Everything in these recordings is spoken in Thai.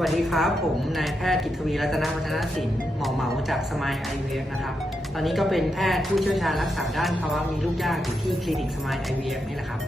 วัสดีครับ ผมนายแพทย์กิตวีรัตนวัฒนศิลป์หมอเหมาจากสมายไอเวนะครับ ตอนนี้ก็เป็นแพทย์ผู้เชี่ยวชาญรักษาด้านภาวะมีลูกยากอยู่ที่คลินิกสมายไอเวนี่แหละครับ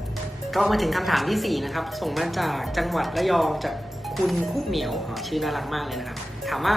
ก็มาถึงคำถามที่ 4 นะครับ ส่งมาจากจังหวัดระยองจากคุณคุกเหมียวชื่อน่ารักมากเลยนะครับ ถามว่า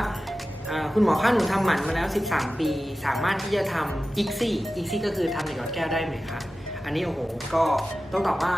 อ่าคุณหมอคะหนูทำหมันมาแล้ว 13 ปี สามารถที่จะทำอีกซี่อีกซี่ก็คือทำในหลอดแก้วได้ไหมคะอันนี้โอ้โหก็ต้องตอบว่า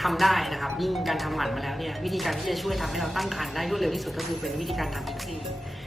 อ่าทำได้นะครับยิ่งการทำหมันมาแล้วเนี่ยวิธีการที่จะช่วยทำให้เราตั้งครรภ์ได้รวดเร็วที่สุดก็คือเป็นวิธีการทำอีกซี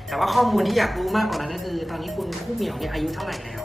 แต่ว่าข้อมูลที่อยากรู้มากกว่านั้นก็คือ ตอนนี้คุณคุกเหมียวเนี่ยอายุเท่าไหร่แล้ว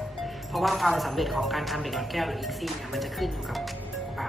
เพราะว่าความสำเร็จของการทำเด็กหลอดแก้วหรืออีกซี่เนี่ยมันจะขึ้นอยู่กับ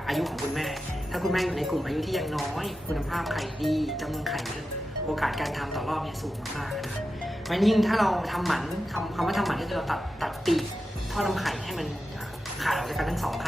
อายุของคุณแม่ ถ้าคุณแม่อยู่ในกลุ่มอายุที่ยังน้อย คุณภาพไข่ดีจำนวนไข่เยอะโอกาสการทำต่อรอบเนี่ยสูงมากนะครับมันยิ่งถ้าเราทำหมันคำคำว่าทำหมันก็คือเราตัดตัดปีกท่อนำไข่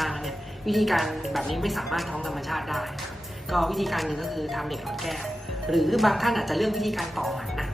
างแล้วเนี่ยวิธีการแบบนี้ไม่สามารถท้องธรรมชาติได้ครับก็วิธีการหนึ่งก็คือทำเด็กหลอดแก้ว หรือบางท่านอาจจะเลือกวิธีการต่อหมันนะ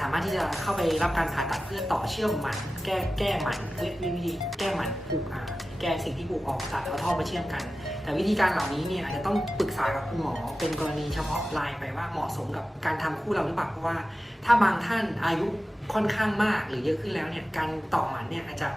สามารถที่จะเข้าไปรับการผ่าตัดเพื่อต่อเชื่อมหมันแก้แก้หมันเรียกวิธีแก้หมันปลูกอ่าแก้สิ่งที่ปลูกออกตัดเอาท่อมาเชื่อมกัน แต่วิธีการเหล่านี้เนี่ยอาจจะต้องปรึกษากับคุณหมอเป็นกรณีเฉพาะรายไปว่าเหมาะสมกับการทำคู่เราหรือเปล่าเพราะว่า ถ้าบางท่านอายุค่อนข้างมากหรือเยอะขึ้นแล้วเนี่ยการต่อหมันเนี่ยอาจจะ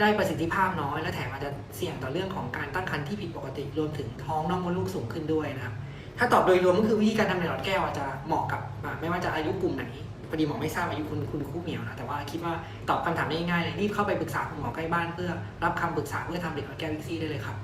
ได้ประสิทธิภาพน้อย และแถมอาจจะเสี่ยงต่อเรื่องของการตั้งครรภ์ที่ผิดปกติรวมถึงท้องนองมดลูกสูงขึ้นด้วยนะครับ ถ้าตอบโดยรวมก็คือวิธีการทำในหลอดแก้วอาจจะเหมาะกับไม่ว่าจะอายุกลุ่มไหนพอดีหมอไม่ทราบอายุคุณคุณคู่เหมียวนะแต่ว่าคิดว่าตอบคำถามได้ง่ายเลยรีบเข้าไปปรึกษาคุณหมอใกล้บ้านเพื่อรับคำปรึกษาเพื่อทำเด็กหลอดแก้ววิกซี่ได้เลยครับ